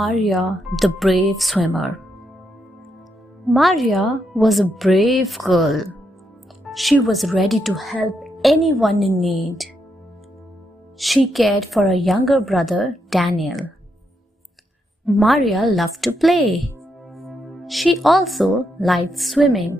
Maria, the brave swimmer. Maria was a brave girl. She was ready to help anyone in need. She cared for her younger brother, Daniel. Maria loved to play. She also liked swimming.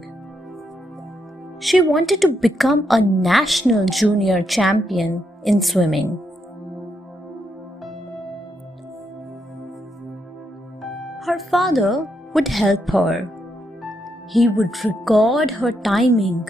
She wanted to become a national junior champion in swimming. Her father would help her. He would record her timing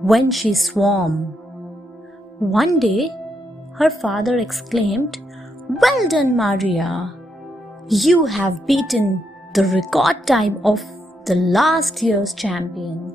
when she swam. One day, her father exclaimed, Well done, Maria! You have beaten the record time of the last year's champion.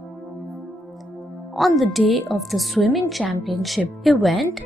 On the day of the swimming championship event,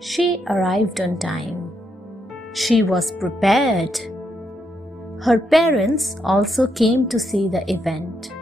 she arrived on time. She was prepared. Her parents also came to see the event.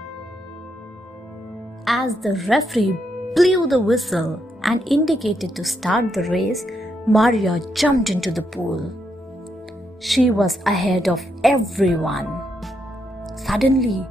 As the referee blew the whistle and indicated to start the race, Maria jumped into the pool. She was ahead of everyone. Suddenly,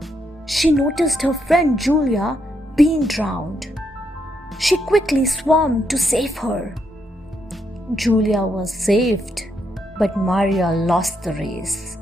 she noticed her friend Julia being drowned. She quickly swam to save her. Julia was saved, but Maria lost the race.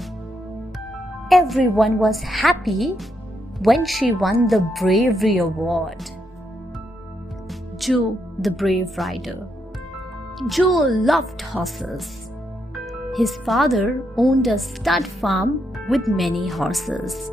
Everyone was happy when she won the Bravery Award. Joe, the brave rider. Joe loved horses. His father owned a stud farm with many horses.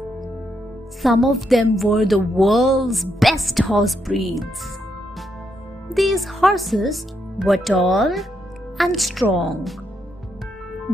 Some of them were the world's best horse breeds. These horses were tall and strong.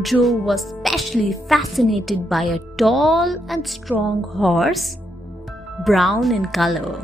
Joe was specially fascinated by a tall and strong horse, brown in color.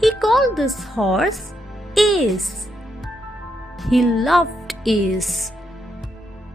He called this horse Ace. He loved Ace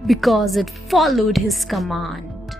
because it followed his command.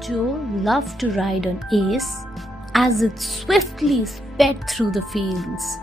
Joe loved to ride on Ace as it swiftly sped through the fields.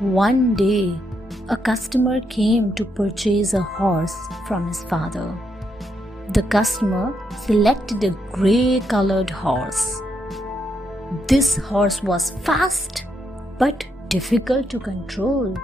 One day, a customer came to purchase a horse from his father. The customer selected a grey colored horse. This horse was fast but difficult to control.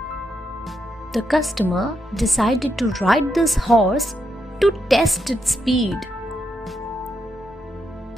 The customer decided to ride this horse to test its speed.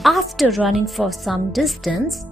After running for some distance,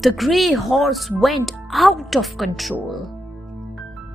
the grey horse went out of control.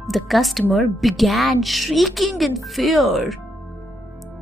The customer began shrieking in fear.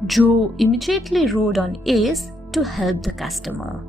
Joe immediately rode on Ace to help the customer.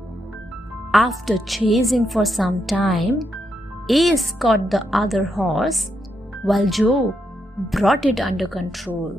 After chasing for some time, Ace caught the other horse while Joe brought it under control.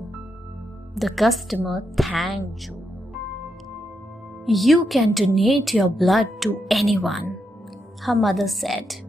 The customer thanked Joe. You can donate your blood to anyone, her mother said.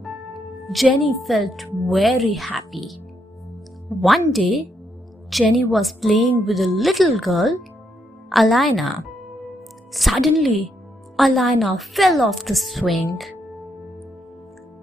Jenny felt very happy. One day, Jenny was playing with a little girl, Alina. Suddenly, Alina fell off the swing.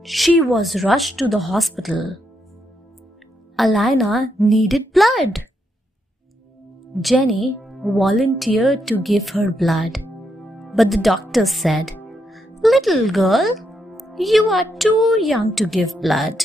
She was rushed to the hospital. Alina needed blood. Jenny volunteered to give her blood, but the doctor said, Little girl, you are too young to give blood.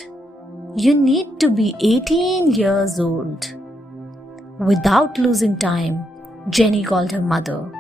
You need to be 18 years old. Without losing time, Jenny called her mother,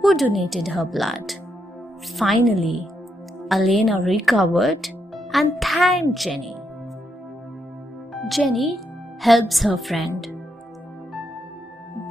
who donated her blood. Finally, Alina recovered and thanked Jenny. Jenny helps her friend.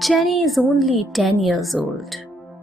Jenny is only 10 years old,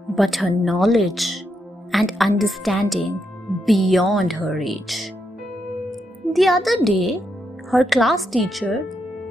but her knowledge and understanding beyond her age. The other day, her class teacher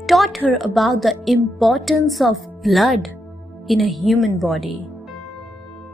taught her about the importance of blood in a human body.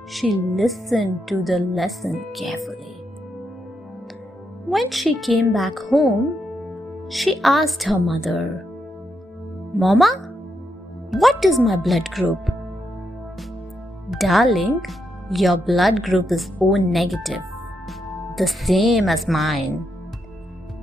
She listened to the lesson carefully. When she came back home, she asked her mother, Mama, what is my blood group? Darling, your blood group is O negative, the same as mine.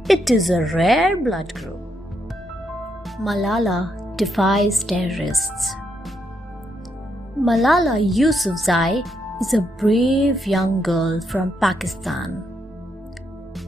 It is a rare blood group. Malala defies terrorists. Malala Yousafzai is a brave young girl from Pakistan.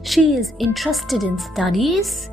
She is interested in studies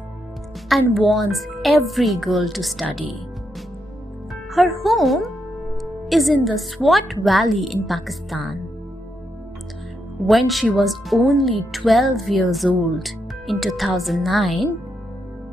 and wants every girl to study. Her home is in the Swat Valley in Pakistan. When she was only 12 years old in 2009,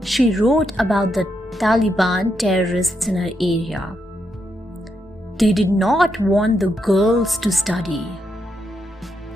she wrote about the Taliban terrorists in her area. They did not want the girls to study.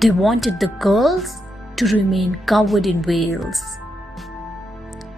They wanted the girls to remain covered in veils.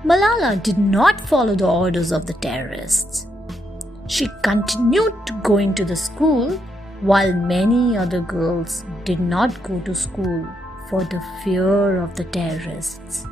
Malala did not follow the orders of the terrorists. She continued to go into the school while many other girls did not go to school for the fear of the terrorists.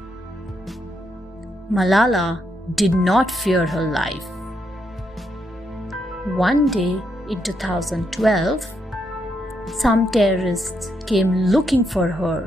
Malala did not fear her life. One day in 2012, some terrorists came looking for her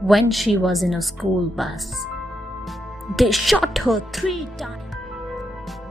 when she was in a school bus. They shot her three times.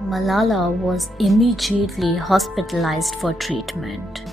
Malala was immediately hospitalized for treatment.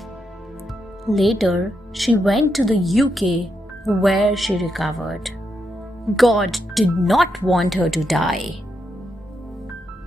Later, she went to the UK where she recovered. God did not want her to die.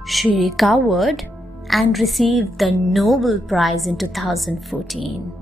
She recovered and received the Nobel Prize in 2014.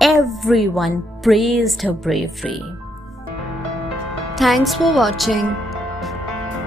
Everyone praised her bravery. Thanks for watching.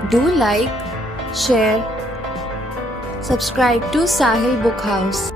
Do like, share, subscribe to Sahil Book House.